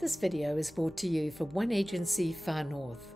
This video is brought to you from One Agency Far North.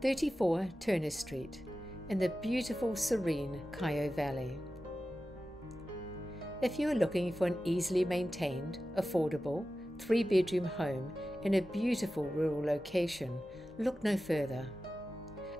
34 Turner Street in the beautiful serene Kaeo Valley. If you are looking for an easily maintained, affordable, three bedroom home in a beautiful rural location, look no further.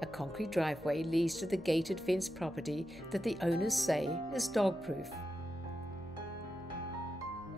A concrete driveway leads to the gated fence property that the owners say is dog proof.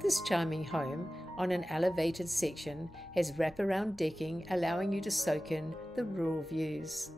This charming home on an elevated section has wraparound decking allowing you to soak in the rural views.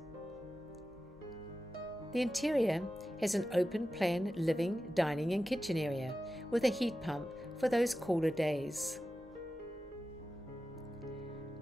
The interior has an open plan living, dining and kitchen area with a heat pump for those cooler days.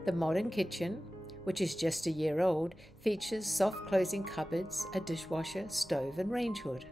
The modern kitchen, which is just a year old, features soft closing cupboards, a dishwasher, stove and range hood.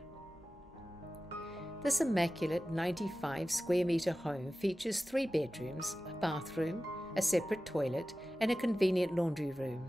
This immaculate 95 square metre home features three bedrooms, a bathroom, a separate toilet, and a convenient laundry room.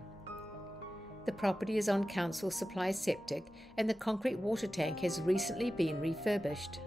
The property is on council supply septic and the concrete water tank has recently been refurbished.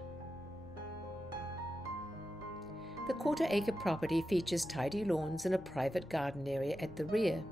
The quarter acre property features tidy lawns and a private garden area at the rear,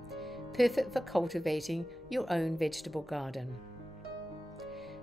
perfect for cultivating your own vegetable garden.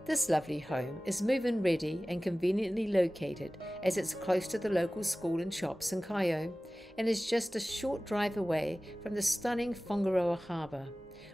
This lovely home is move in ready and conveniently located as it's close to the local school and shops in Kaeo and is just a short drive away from the stunning Whangaroa Harbour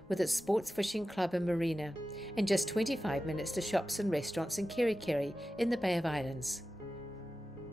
with its sports fishing club and marina and just 25 minutes to shops and restaurants in Kerikeri in the Bay of Islands.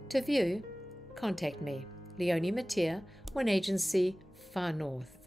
To view, contact me, Leonie Mateer, One Agency, Far North.